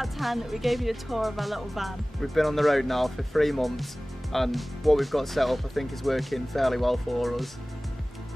about time that we gave you a tour of our little van. We've been on the road now for three months and what we've got set up I think is working fairly well for us.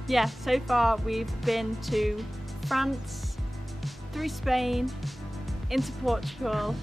Yeah, so far we've been to France, through Spain, into Portugal,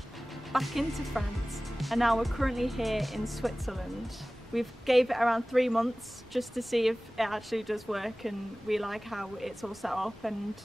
back into France, and now we're currently here in Switzerland. We've gave it around three months just to see if it actually does work and we like how it's all set up and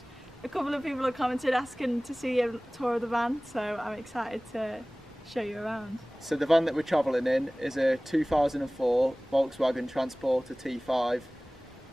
a couple of people have commented asking to see a tour of the van so I'm excited to show you around. So the van that we're travelling in is a 2004 Volkswagen Transporter T5.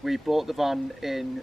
We bought the van in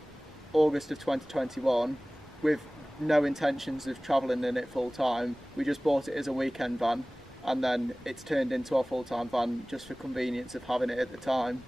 August of 2021 with no intentions of travelling in it full time. We just bought it as a weekend van and then it's turned into our full-time van just for convenience of having it at the time.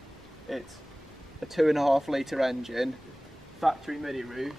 It's a two and a half litre engine, factory MIDI roof,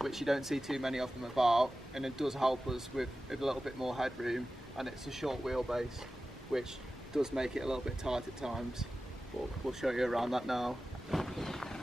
which you don't see too many of them about, and it does help us with a little bit more headroom, and it's a short wheelbase, which does make it a little bit tight at times, but we'll show you around that now.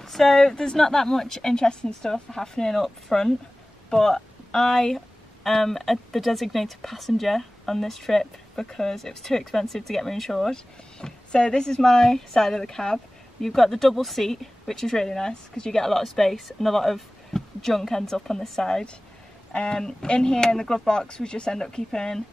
So there's not that much interesting stuff happening up front, but I am the designated passenger on this trip because it was too expensive to get me insured. So this is my side of the cab. You've got the double seat, which is really nice because you get a lot of space and a lot of junk ends up on the side. Um, in here in the glove box we just end up keeping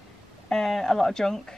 uh, a lot of junk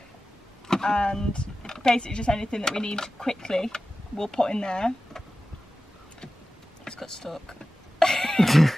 and basically just anything that we need quickly we'll put in there. It's got stuck. and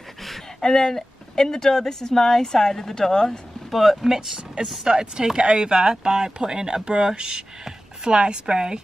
then in the door, this is my side of the door, but Mitch has started to take it over by putting a brush, fly spray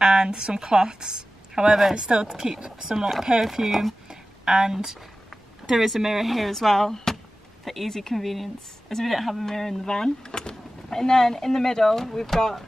and some cloths. However, still to keep some like perfume and there is a mirror here as well for easy convenience as we don't have a mirror in the van. And then in the middle we've got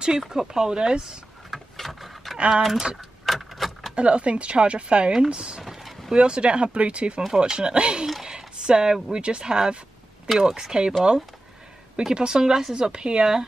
two cup holders and a little thing to charge our phones. We also don't have Bluetooth unfortunately so we just have the aux cable. We keep our sunglasses up here,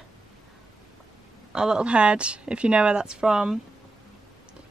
our little head, if you know where that's from,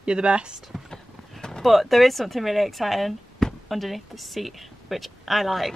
you're the best. But there is something really exciting underneath the seat, which I like.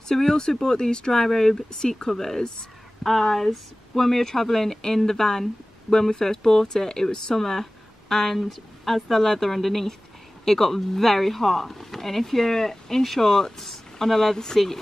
So we also bought these Dryrobe seat covers as when we were travelling in the van, when we first bought it, it was summer and as the leather underneath, it got very hot. And if you're in shorts on a leather seat.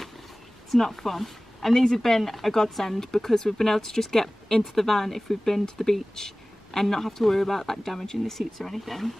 It's not fun. And these have been a godsend because we've been able to just get into the van if we've been to the beach and not have to worry about like damaging the seats or anything.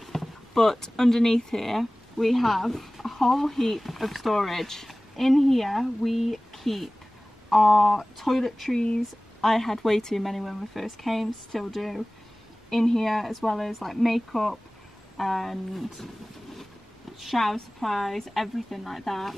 But underneath here we have a whole heap of storage. In here we keep our toiletries. I had way too many when we first came, still do. In here as well as like makeup and shower supplies, everything like that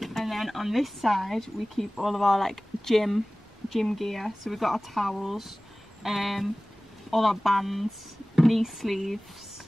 and then on this side we keep all of our like gym gym gear so we've got our towels um all our bands knee sleeves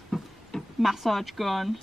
massage gun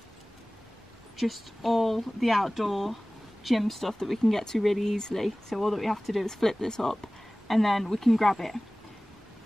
just all the outdoor gym stuff that we can get to really easily. So all that we have to do is flip this up and then we can grab it.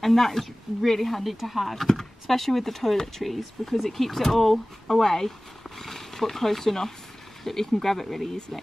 And that is really handy to have especially with the toiletries because it keeps it all away but close enough that we can grab it really easily.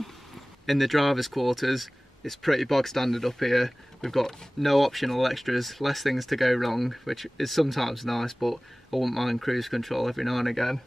In the driver's quarters it's pretty bog standard up here. We've got no optional extras less things to go wrong which is sometimes nice but I wouldn't mind cruise control every now and again.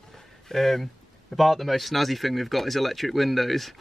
Um, about the most snazzy thing we've got is electric windows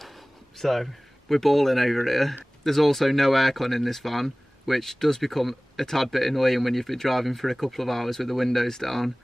so we're balling over here there's also no aircon in this van which does become a tad bit annoying when you've been driving for a couple of hours with the windows down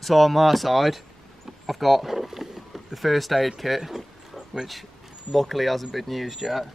so on my side I've got the first aid kit which luckily hasn't been used yet.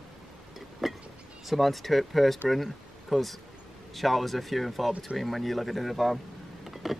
Some antiperspirant because showers are few and far between when you're living in a van.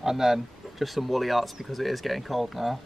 And then just some woolly hats because it is getting cold now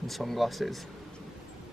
and sunglasses.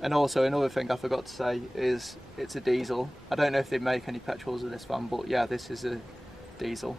And also another thing I forgot to say is it's a diesel. I don't know if they make any petrols of this van but yeah this is a diesel.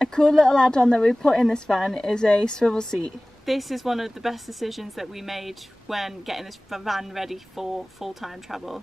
A cool little add-on that we put in this van is a swivel seat this is one of the best decisions that we made when getting this van ready for full-time travel.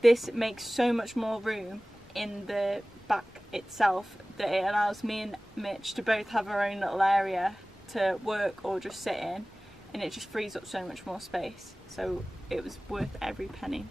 This makes so much more room in the back itself that it allows me and Mitch to both have our own little area to work or just sit in and it just frees up so much more space so it was worth every penny.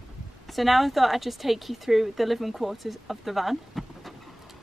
So now I thought I'd just take you through the living quarters of the van.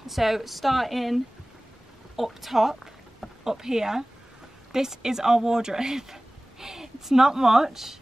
So starting up top, up here, this is our wardrobe. it's not much,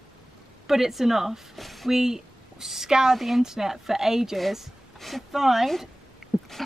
but it's enough. We scoured the internet for ages to find.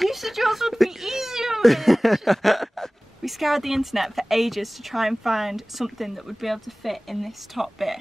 You said yours would be easier. we scoured the internet for ages to try and find something that would be able to fit in this top bit,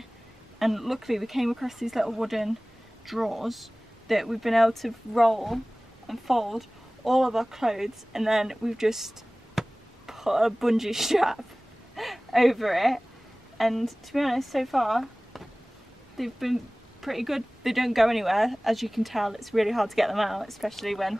and luckily we came across these little wooden drawers that we've been able to roll and fold all of our clothes, and then we've just put a bungee strap over it. And to be honest, so far they've been pretty good. They don't go anywhere, as you can tell. It's really hard to get them out, especially when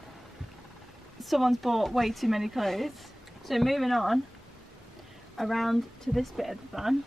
someone's bought way too many clothes. So moving on around to this bit of the van.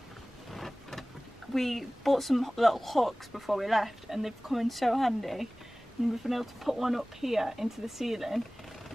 We bought some little hooks before we left and they've come in so handy. And we've been able to put one up here into the ceiling.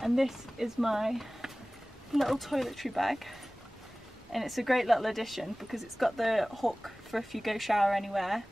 And this is my little toiletry bag. And it's a great little addition because it's got the hook for if you go shower anywhere.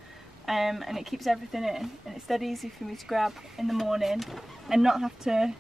Um, and it keeps everything in. And it's dead easy for me to grab in the morning and not have to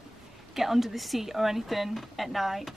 get under the seat or anything at night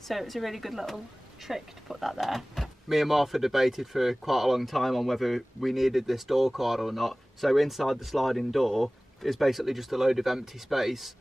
so it's a really good little trick to put that there. Me and Martha debated for quite a long time on whether we needed this door card or not. So inside the sliding door is basically just a load of empty space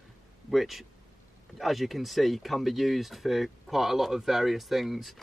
which as you can see can be used for quite a lot of various things.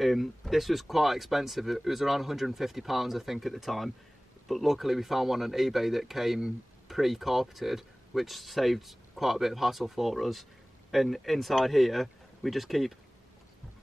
Um, this was quite expensive. It was around 150 pounds i think at the time. But luckily we found one on ebay that came pre-carpeted which saved quite a bit of hassle for us. And inside here we just keep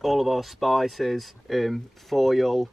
all of our spices um, foil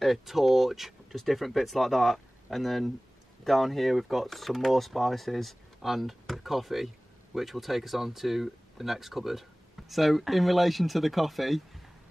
a torch just different bits like that and then down here we've got some more spices and coffee which will take us on to the next cupboard. So in relation to the coffee,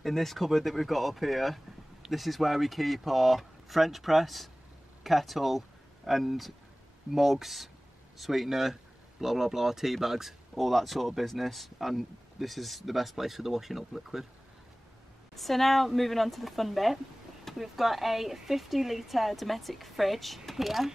in this cupboard that we've got up here, this is where we keep our French press, kettle and mugs, sweetener, blah blah blah, tea bags, all that sort of business and this is the best place for the washing up liquid. So now moving on to the fun bit, we've got a 50 litre Dometic fridge here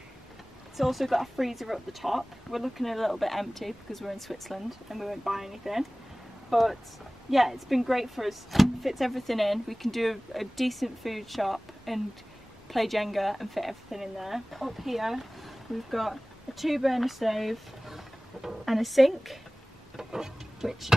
it's also got a freezer up the top. We're looking a little bit empty because we're in Switzerland and we won't buy anything. But yeah, it's been great for us. It fits everything in. We can do a, a decent food shop and play Jenga and fit everything in there. Up here, we've got a two burner stove and a sink, which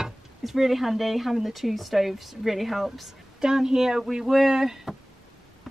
is really handy. Having the two stoves really helps. Down here, we were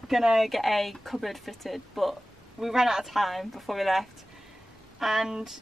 gonna get a cupboard fitted, but we ran out of time before we left and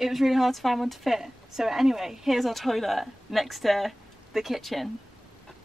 it was really hard to find one to fit. So anyway, here's our toilet next to the kitchen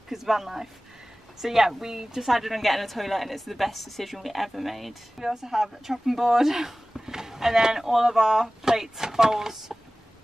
because van life. So yeah, we decided on getting a toilet and it's the best decision we ever made. We also have a chopping board and then all of our plates, bowls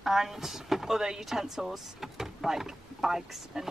and other utensils like bags and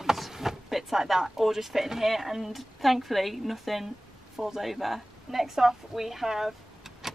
bits like that all just fit in here and thankfully nothing falls over. Next off we have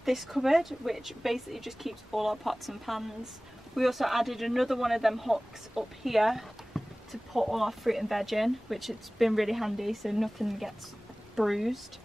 this cupboard which basically just keeps all our pots and pans. We also added another one of them hooks up here to put all our fruit and veg in which it's been really handy so nothing gets bruised.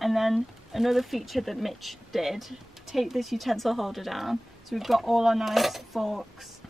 And then another feature that Mitch did, take this utensil holder down so we've got all our nice forks,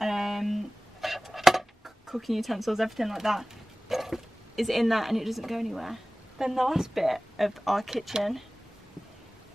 um, cooking utensils, everything like that is in that and it doesn't go anywhere. Then the last bit of our kitchen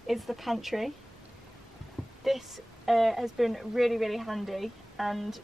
is the pantry. This uh, has been really really handy and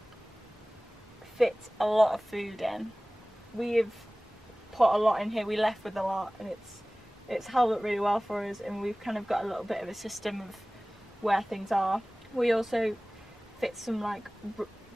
fits a lot of food in. We've put a lot in here, we left with a lot and it's it's held up really well for us and we've kind of got a little bit of a system of where things are. We also fit some like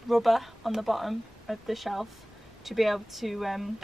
rubber on the bottom of the shelf to be able to um,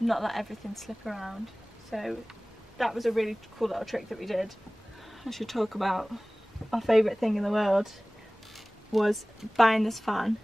not let everything slip around. So that was a really cool little trick that we did. I should talk about our favourite thing in the world was buying this fan.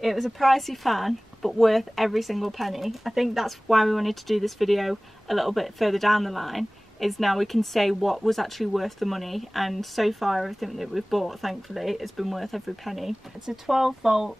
It was a pricey fan but worth every single penny. I think that's why we wanted to do this video a little bit further down the line is now we can say what was actually worth the money and so far everything that we've bought thankfully has been worth every penny. It's a 12 volt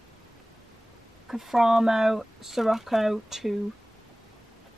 Caframo Sirocco to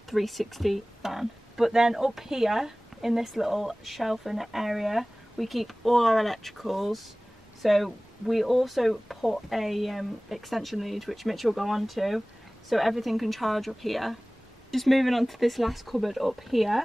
360 fan. But then up here in this little shelf area we keep all our electricals. So we also put a um, extension lead which Mitch will go on to so everything can charge up here. Just moving on to this last cupboard up here.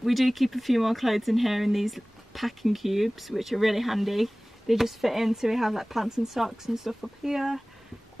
We do keep a few more clothes in here in these packing cubes which are really handy. They just fit in so we have like pants and socks and stuff up here.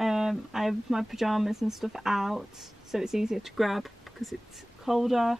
Um, I have my pyjamas and stuff out so it's easier to grab because it's colder.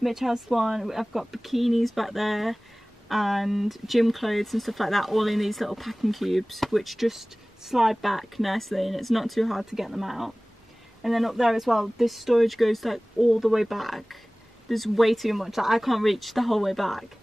Mitch has one, I've got bikinis back there and gym clothes and stuff like that all in these little packing cubes which just slide back nicely and it's not too hard to get them out. And then up there as well this storage goes like all the way back. There's way too much. Like I can't reach the whole way back.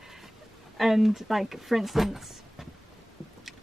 And like for instance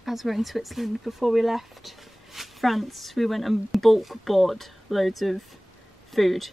as we're in Switzerland before we left France we went and bulk bought loads of food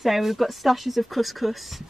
so we've got stashes of couscous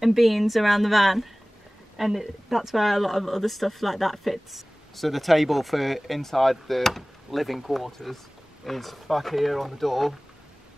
and beans around the van and it, that's where a lot of other stuff like that fits. So the table for inside the living quarters is back here on the door,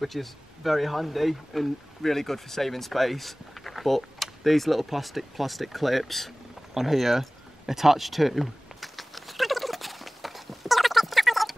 which is very handy and really good for saving space. But these little plastic plastic clips on here attached to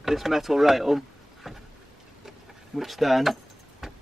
this metal rail, which then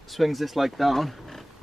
swings this leg down.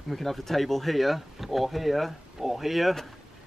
And we can have the table here, or here, or here,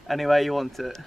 anywhere you want it.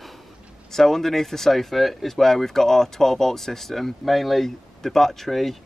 So underneath the sofa is where we've got our 12 volt system, mainly the battery,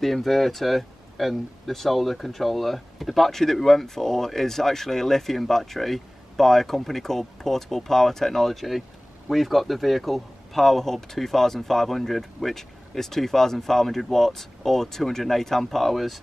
the inverter and the solar controller. The battery that we went for is actually a lithium battery by a company called Portable Power Technology. We've got the vehicle Power Hub 2500 which is 2500 watts or 208 amp hours.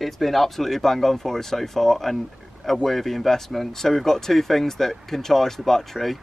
It's been absolutely bang on for us so far and a worthy investment. So we've got two things that can charge the battery.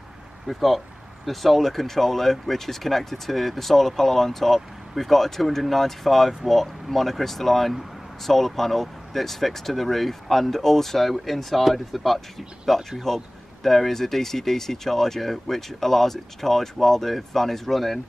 We've got the solar controller, which is connected to the solar panel on top. We've got a 295 watt monocrystalline solar panel that's fixed to the roof. And also inside of the battery, battery hub, there is a DC-DC charger, which allows it to charge while the van is running.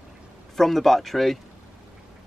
From the battery,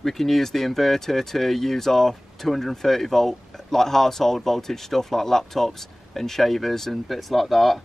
we can use the inverter to use our 230 volt like household voltage stuff like laptops and shavers and bits like that.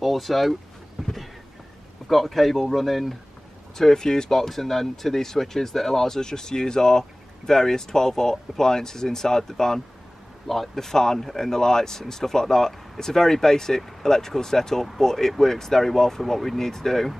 Also, I've got a cable running to a fuse box and then to these switches that allows us just to use our various 12 volt appliances inside the van like the fan and the lights and stuff like that. It's a very basic electrical setup but it works very well for what we need to do.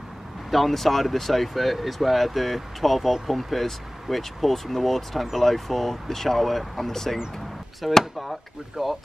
Down the side of the sofa is where the 12 volt pump is which pulls from the water tank below for the shower and the sink. So in the back we've got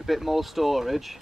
a bit more storage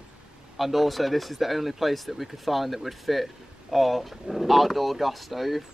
and also this is the only place that we could find that would fit our outdoor gas stove.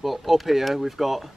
But up here we've got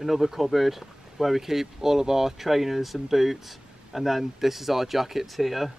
another cupboard where we keep all of our trainers and boots and then this is our jackets here.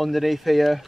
Underneath here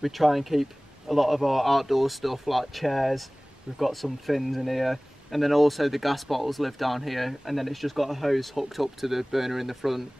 we try and keep a lot of our outdoor stuff like chairs. We've got some fins in here and then also the gas bottles live down here and then it's just got a hose hooked up to the burner in the front.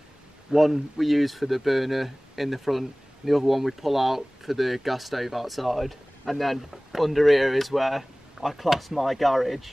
One we use for the burner in the front and the other one we pull out for the gas stove outside. And then under here is where I class my garage.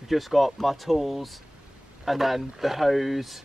We've just got my tools and then the hose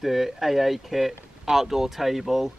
the AA kit outdoor table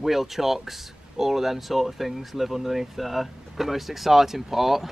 wheel chocks all of them sort of things live underneath there. The most exciting part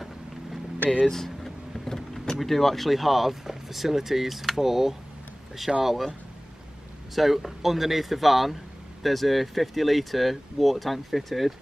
is we do actually have facilities for a shower. So underneath the van there's a 50 litre water tank fitted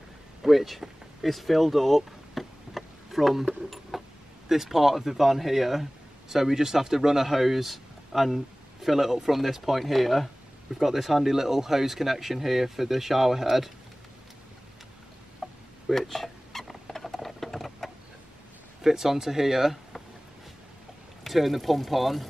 which is filled up from this part of the van here. So we just have to run a hose and fill it up from this point here. We've got this handy little hose connection here for the shower head which fits onto here turn the pump on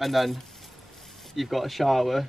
and then you've got a shower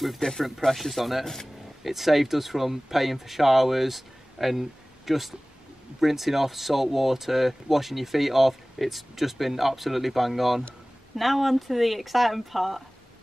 with different pressures on it. It saved us from paying for showers and just rinsing off salt water, washing your feet off. It's just been absolutely bang on. Now on to the exciting part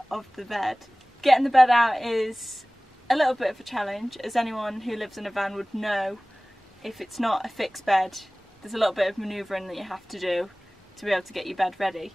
of the bed. Getting the bed out is a little bit of a challenge as anyone who lives in a van would know if it's not a fixed bed there's a little bit of manoeuvring that you have to do to be able to get your bed ready.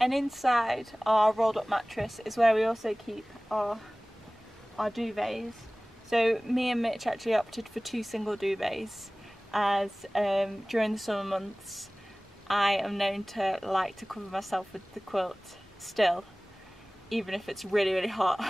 And inside our rolled up mattress is where we also keep our our duvets. So me and Mitch actually opted for two single duvets as um, during the summer months I am known to like to cover myself with the quilt still, even if it's really, really hot.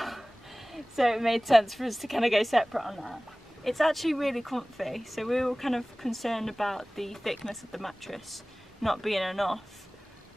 so it made sense for us to kind of go separate on that. It's actually really comfy, so we were kind of concerned about the thickness of the mattress not being enough,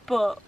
but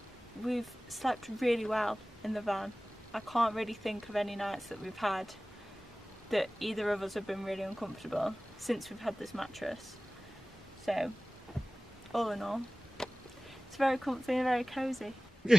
we've slept really well in the van. I can't really think of any nights that we've had that either of us have been really uncomfortable since we've had this mattress. So, all in all, it's very comfy and very cosy.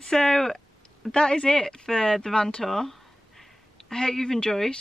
so, that is it for the van tour. I hope you've enjoyed.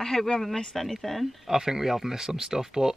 I hope we haven't missed anything. I think we have missed some stuff, but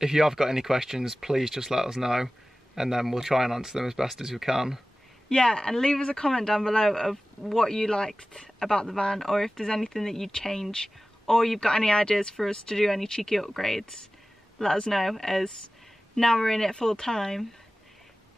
if you have got any questions, please just let us know and then we'll try and answer them as best as we can. Yeah, and leave us a comment down below of what you liked about the van or if there's anything that you'd change or you've got any ideas for us to do any cheeky upgrades. Let us know as now we're in it full time.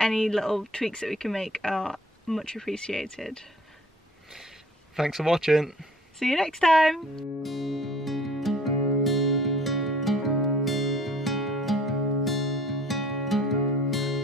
Any little tweaks that we can make are much appreciated. Thanks for watching. See you next time.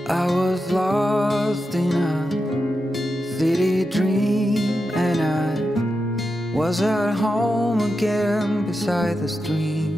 I was lost in a city dream and I was at home again beside the stream